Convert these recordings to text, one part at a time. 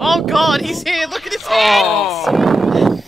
Oh god, he's here. Look at his oh. hands.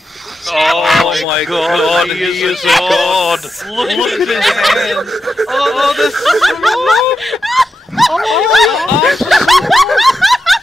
Oh, oh my god, he is a god. Look, at his hands. Oh, this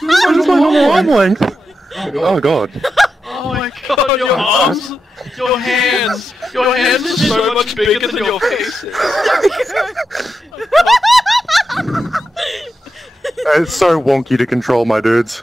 What oh, is my oh, normal arm length? Oh god. Oh my god, your arms, your hands, your hands are so much bigger than your face. Uh, it's so wonky to control my dudes.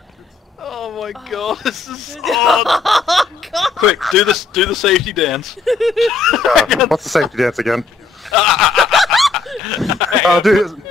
Oh my oh. god, this is odd. Oh god. Quick, do this, do the safety dance. Uh, what's the safety dance again? Oh, dude.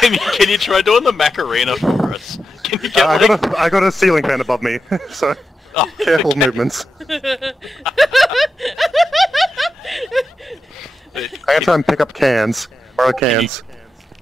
Can you, can you try doing the Macarena for us? Can you get uh, I like... got a, I got a ceiling fan above me, so Oh, careful okay. movements. Uh, I'm gonna try and pick up cans. Borrow Can you- cans.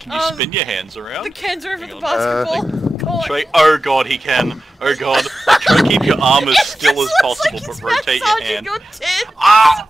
Can you Um, spin your hands around? The cans are over Hang the basketball. God. Try, oh god, he can. Oh god. Try to keep your arm as It still as possible, like but rotate your hand. Your tits. Ah!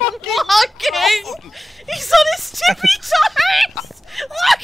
Walking. He's on his tippy toes. Look.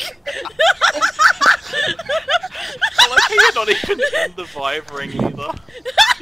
I like how you're not even in the vibe ring either.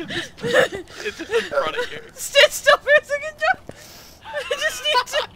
Just, it's just in front of you. Stand still for a second, Joe. I just need to.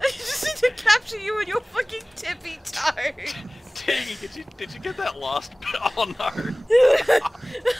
I just need to capture you on your fucking tippy toes. Tiggy, did you, did you get that last bit? Oh no.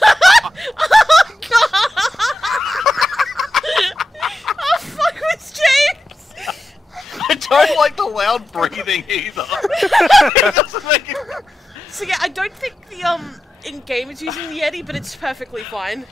oh god! oh fuck with James! I don't like the loud breathing either. it doesn't make it... So yeah, I don't think the um in game is using the Yeti, but it's perfectly fine.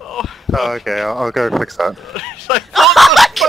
Oh, Oh, okay, I'll, I'll go fix that. it's like, what the fucking...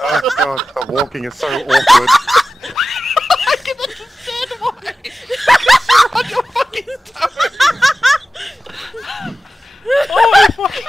Oh god, the walking is so awkward. I can understand why. Because you're on your fucking toes. Oh my fucking...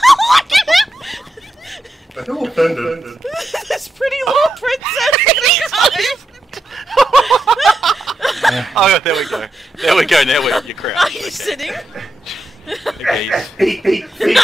Look at him! I feel offended. this pretty little princess Oh, there we go. There we go. Now we're you're Are you Okay. sitting? Okay. he's- Feet, feet, feet, no!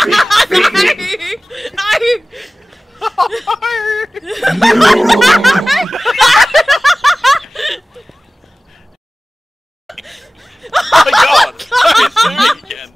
Oh my god! Oh, he's doing it again.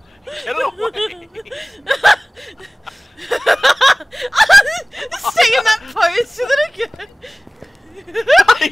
Get away. Stay in that pose so that I can.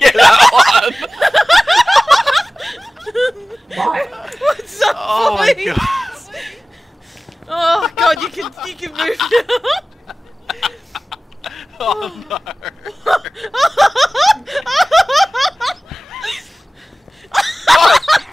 yeah, that one. What's up, Oh my god. Oh god, you can you can move now. Oh no.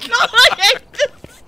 God, I hate this.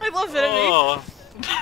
I love it. Oh.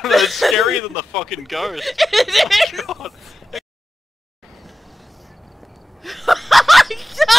That's scarier than the fucking ghost. It is. Oh god.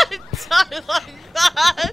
Don't talk Oh like that.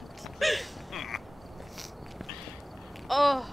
Oh.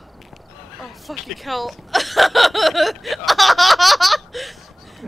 Oh fucking hell.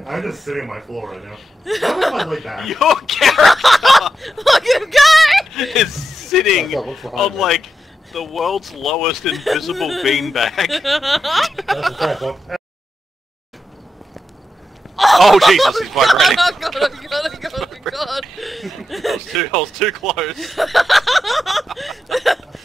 I'm just sitting on my floor right now. How am I like that? Your character Look at him go! is sitting That's not what's behind on me. like the world's lowest invisible beanbag. Oh Jesus, he's vibrating. Oh, oh god, oh god, oh god, oh god. I was too, I was too close. God,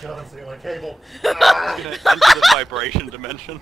I'm on a cable. Gonna enter the vibration dimension.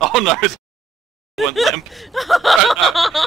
Oh no, went limp. Oh, no.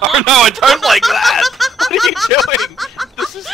oh no, I don't like that! What are you doing? This is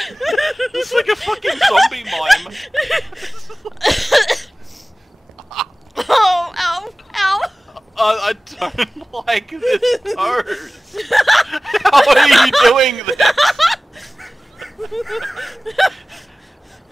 this is like a fucking zombie mime. I, I don't like this pose. How are you doing this?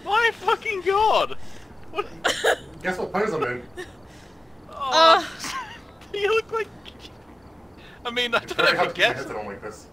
My fucking god! What? Guess what pose I'm in? Uh, Oh, you look like. I mean, I don't very know hard if to you keep my guess. on like this.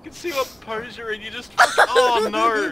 You can see what pose you're in. You just. Oh no!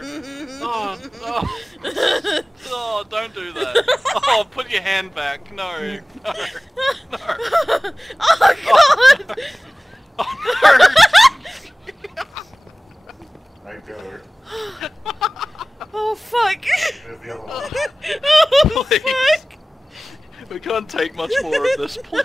Oh, oh, oh! Don't do that. Oh, put your hand back. No, no, no. oh god. Oh no! I got her. Oh fuck! There's the other oh, one. oh fuck! We can't take much more of this, please.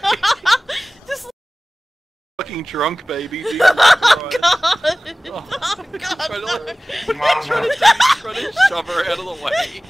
Just fucking drunk baby. Jesus oh god! Oh god! trying to, no. like, trying to, shove her out of the way.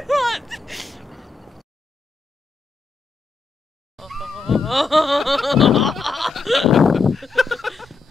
God!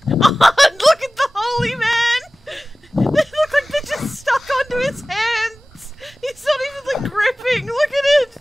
Look at the holy man! They look like they just stuck onto his hands! He's not even like gripping! Look at it!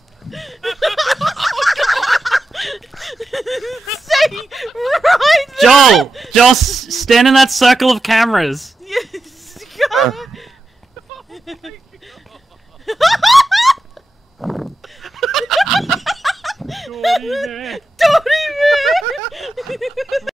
Stay right there! Joel, Joel, s- stand in that circle of cameras.